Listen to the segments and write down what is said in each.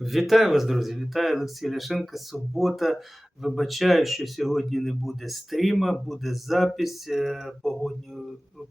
Вітаю вас, друзі! Вітаю Олексій Ляшенко. Субота. Вибачаю, що сьогодні не буде стріма, буде запись. е, Погодні,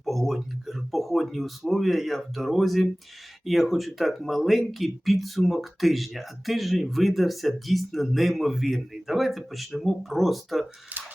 погодні, погодні условия. Я в дорозі. І я хочу так маленький підсумок тижня. А тиждень видався дійсно неймовірний. Давайте почнемо просто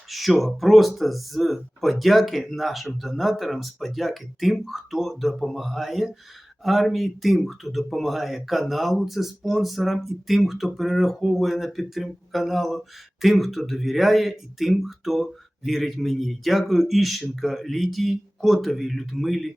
чого? Просто з подяки нашим донаторам, з подяки тим, хто допомагає армії, тим, хто допомагає каналу, це спонсорам, і тим, хто перераховує на підтримку каналу, тим, хто довіряє, і тим, хто вірить мені. Дякую Іщенка Лідії, Котовій Людмилі,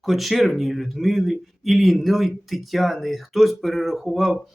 Кочервній Людмилі, Іліної Тетяни. Хтось перерахував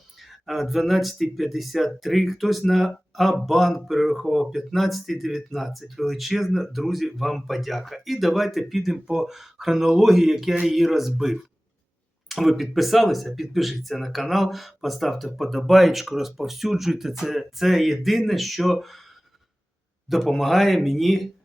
12,53, хтось на Абанк перерахував 15,19. Величезна, друзі, вам подяка. І давайте підемо по хронології, як я її розбив. Ви підписалися? Підпишіться на канал, поставте вподобаєчку, розповсюджуйте. Це, це єдине, що допомагає мені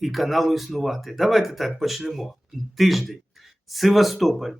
і каналу існувати. Давайте так почнемо. Тиждень. Севастополь.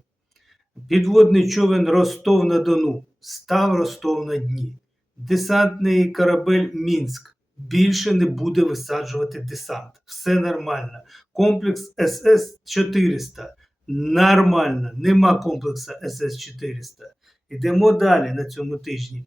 Підводний човен Ростов на Дону. Став Ростов на Дні. Десантний корабель Мінськ. Більше не буде висаджувати десант. Все нормально. Комплекс СС-400. Нормально. Нема комплексу СС-400. Йдемо далі на цьому тижні.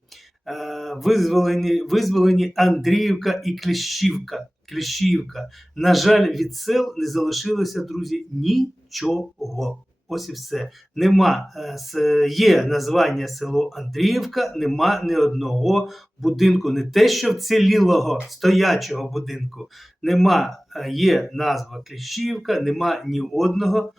Е, Визволені, визволені Андріївка і Кліщівка. Кліщівка. На жаль, від сел не залишилося, друзі, нічого. Ось і все. Нема е, є названня село Андріївка, нема ні одного будинку, не те, що вцілілого стоячого будинку. Нема, е, є назва Кліщівка, нема ні одного.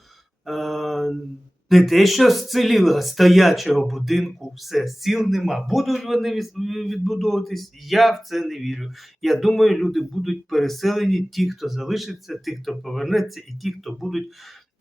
е, Не те, що вцілілого стоячого будинку, все, сіл нема. Будуть вони відбудовуватись? Я в це не вірю. Я думаю, люди будуть переселені, ті, хто залишиться, ті, хто повернеться, і ті, хто будуть.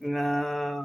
е,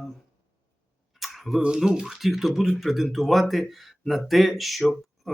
ну, ті, хто будуть претендувати на те, щоб е,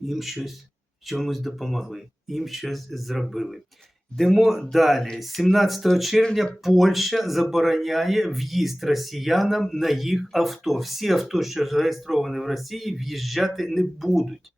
їм щось чомусь допомогли, їм щось зробили. Йдемо далі. 17 червня Польща забороняє в'їзд росіянам на їх авто. Всі авто, що зареєстровані в Росії, в'їжджати не будуть.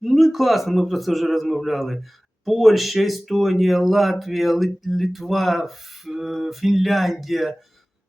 Ну і класно, ми про це вже розмовляли. Польща, Естонія, Латвія, Лит- Литва, Фінляндія,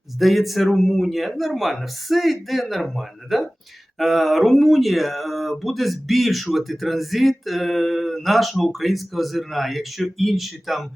здається, Румунія. Нормально, все йде нормально. Да? Е, Румунія е, буде збільшувати транзит е, нашого українського зерна. Якщо інші там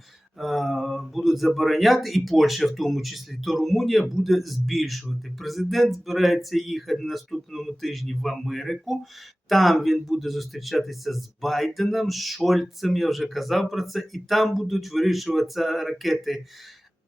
будуть забороняти, і Польща в тому числі, то Румунія буде збільшувати. Президент збирається їхати на наступному тижні в Америку. Там він буде зустрічатися з Байденом, з Шольцем, я вже казав про це, і там будуть вирішуватися ракети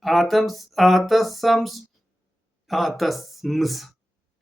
Атомс, Атасамс, Атасмс.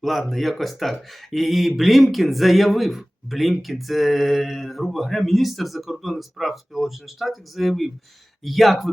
Ладно, якось так. І Блімкін заявив, Блімкін, це, грубо говоря, міністр закордонних справ Сполучених Штатів заявив, як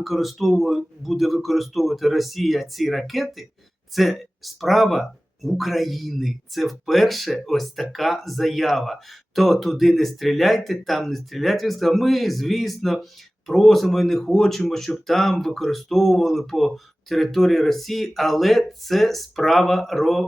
буде використовувати Росія ці ракети, це справа України. Це вперше ось така заява. То туди не стріляйте, там не стріляйте. Він сказав, ми, звісно, просимо і не хочемо, щоб там використовували по території Росії, але це справа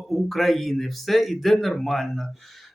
України. Все йде нормально.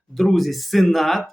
Друзі, Сенат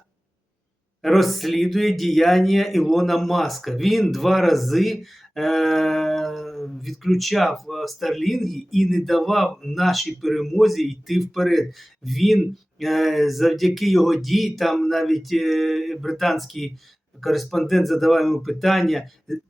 розслідує діяння Ілона Маска. Він два рази е- відключав е, Старлінги і не давав нашій перемозі йти вперед. Він е- завдяки його дій, там навіть е- британський кореспондент задавав йому питання,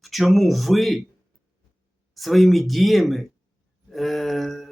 чому ви своїми діями е,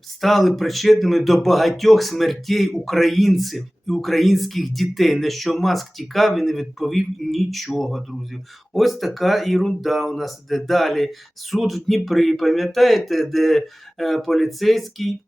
стали причетними до багатьох смертей українців і українських дітей, на що Маск тікав і не відповів нічого, друзі. Ось така ерунда у нас іде далі. Суд в Дніпрі, пам'ятаєте, де е, поліцейський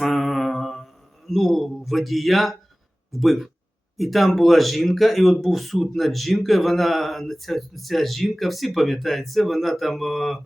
е, ну, водія вбив. І там була жінка, і от був суд над жінкою. Вона ця, ця жінка, всі пам'ятають це, вона там е,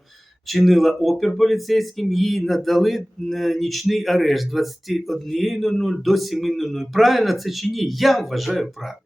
чинила опір поліцейським, їй надали е, нічний арешт 21.00 до 7.00. Правильно це чи ні? Я вважаю правильно.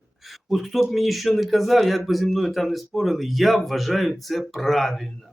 От хто б мені що не казав, як би зі мною там не спорили, я вважаю це правильно.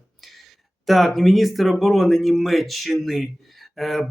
Так, міністр оборони Німеччини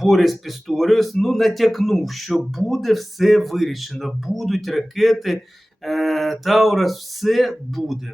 Борис Пісторіус ну, натякнув, що буде все вирішено, будуть ракети е, Таурас, все буде.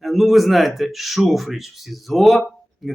Е, Ну, ви знаєте, Шуфрич в СІЗО,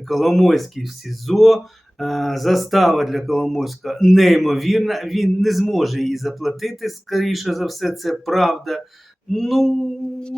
Коломойський в СІЗО. е, Застава для Коломойського неймовірна. Він не зможе її заплатити. Скоріше за все, це правда. Ну,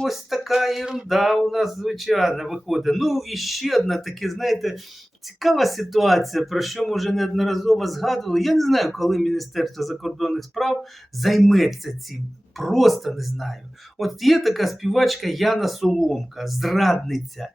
ось така ерунда у нас, звичайно, виходить. Ну, і ще одна таке, знаєте, цікава ситуація, про що ми вже неодноразово згадували. Я не знаю, коли Міністерство закордонних справ займеться цим. Просто не знаю. От є така співачка Яна Соломка, зрадниця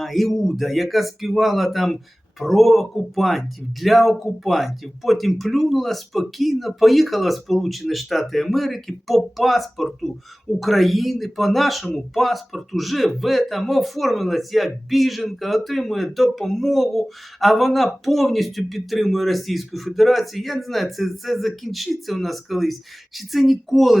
Іуда, яка співала там про окупантів, для окупантів. Потім плюнула спокійно, поїхала в Сполучені Штати Америки по паспорту України, по нашому паспорту, живе там, оформилась як біженка, отримує допомогу, а вона повністю підтримує Російську Федерацію. Я не знаю, це, це закінчиться у нас колись, чи це ніколи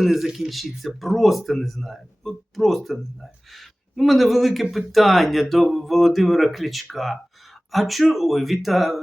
не закінчиться. Просто не знаю. От просто не знаю. У мене велике питання до Володимира Кличка. А чого? Віта.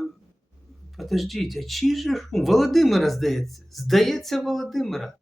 Подождіть, а чий же шум? Володимира, здається. Здається, Володимира.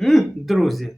М, друзі.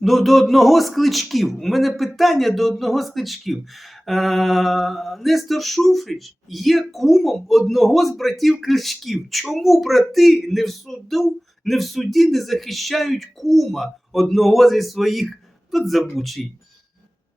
До, до одного з кличків. У мене питання до одного з кличків. А, Нестор Шуфрич є кумом одного з братів кличків. Чому брати не в суду, не в суді не захищають кума одного зі своїх тут забучий?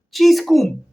Чийсь кум?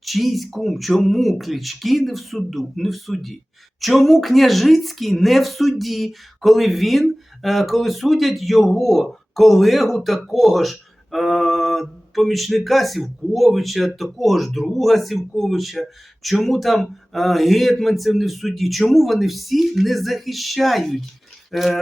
Чийсь кум? Чому клички не в суду, не в суді? Чому княжицький не в суді, коли він, е, коли судять його колегу такого ж е, помічника Сівковича, такого ж друга Сівковича, чому там е, гетьманців не в суді? Чому вони всі не захищають?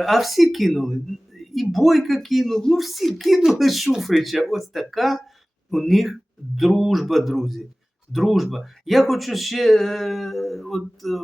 А всі кинули. І Бойка кинув, ну всі кинули Шуфрича. Ось така у них дружба, друзі. Дружба. Я хочу ще е, от, е,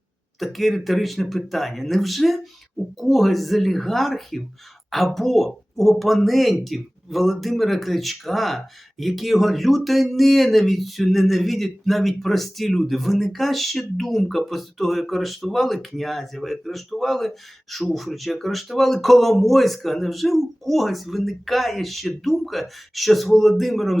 таке риторичне питання. Невже у когось з олігархів або у опонентів Володимира Кличка, які його люто ненавидцю ненавидять навіть прості люди, виникає ще думка після того, як арештували Князєва, як арештували Шуфрича, як арештували Коломойського. Невже у когось виникає ще думка, що з Володимиром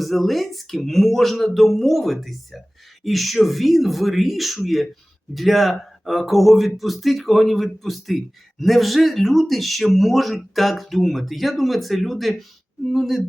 Зеленським можна домовитися, і що він вирішує для е, кого відпустить, кого не відпустить. Невже люди ще можуть так думати? Я думаю, це люди ну, не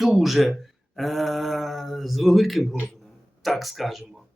дуже е- з великим розумом, так скажемо.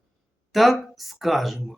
Так скажемо.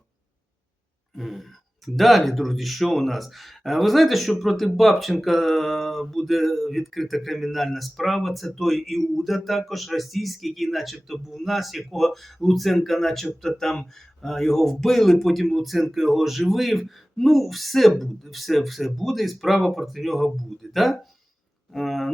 Далі, друзі, що у нас? Е, Ви знаєте, що проти Бабченка е, буде відкрита кримінальна справа. Це той Іуда, також російський, який начебто був у нас, якого Луценка, начебто там е, його вбили, потім Луценко його оживив. Ну, все буде, все, все буде, і справа проти нього буде. Да?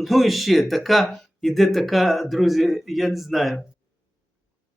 Ну і ще така, іде така, друзі, я не знаю.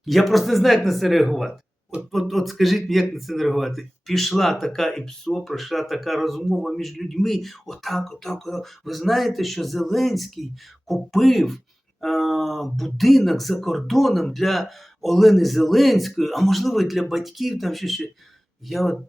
Я просто не знаю, як на це реагувати. От, от, от скажіть мені, як на це реагувати? Пішла така ІПСО, пройшла така розмова між людьми. Отак, отак, отак. Ви знаєте, що Зеленський купив а, будинок за кордоном для Олени Зеленської, а можливо, і для батьків там ще ще. Я от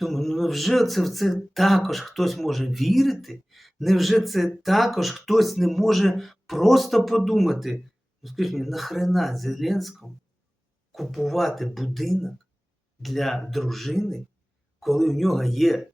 думаю, ну невже це в це також хтось може вірити? Невже це також хтось не може просто подумати? Ну скажіть мені, нахрена Зеленському купувати будинок для дружини, коли у нього є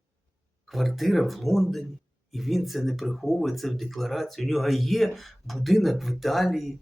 квартира в Лондоні, і він це не приховує, це в декларації. У нього є будинок в Італії,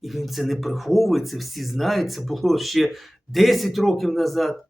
і він це не приховує, це всі знають. Це було ще 10 років назад.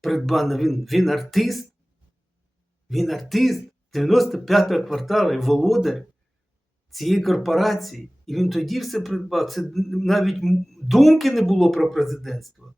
Придбано він, він артист, він артист 95-го кварталу і володар цієї корпорації. І він тоді все придбав. Це навіть думки не було про президентство.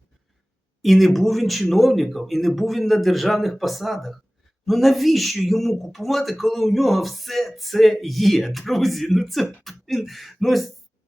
І не був він чиновником, і не був він на державних посадах. Ну навіщо йому купувати, коли у нього все це є, друзі? Ну це ну,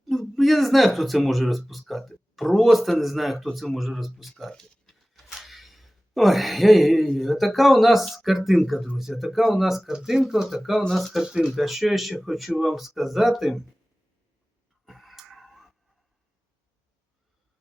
ну ну, я не знаю, хто це може розпускати. Просто не знаю, хто це може розпускати. Ой, ой-ой-ой. така у нас картинка, друзі. Така у нас картинка, така у нас картинка. Що я ще хочу вам сказати?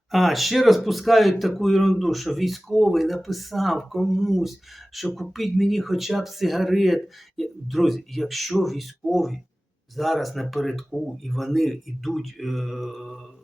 А, ще розпускають таку ерунду, що військовий написав комусь, що купіть мені хоча б сигарет. Друзі, якщо військові зараз напередку і вони йдуть е-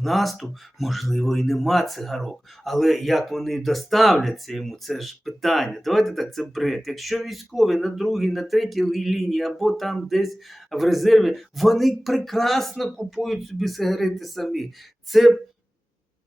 в наступ, можливо, і нема цигарок. Але як вони доставляться йому, це ж питання. Давайте так, це бред. Якщо військові на другій, на третій лінії або там десь в резерві, вони прекрасно купують собі сигарети самі. Це,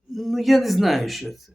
ну я не знаю, що це.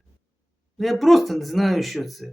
Ну, я просто не знаю, що це.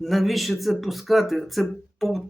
Навіщо це пускати? Це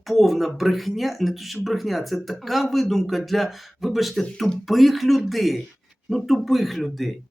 повна брехня, не то що брехня, це така видумка для, вибачте, тупих людей. Ну, тупих людей.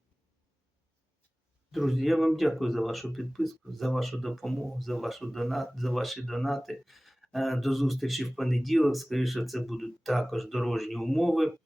Друзі, я вам дякую за вашу підписку, за вашу допомогу, за, вашу донат, за ваші донати. Е, До зустрічі в понеділок. Скоріше, це будуть також дорожні умови.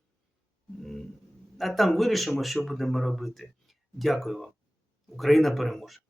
А там вирішимо, що будемо робити. Дякую вам. Україна переможе.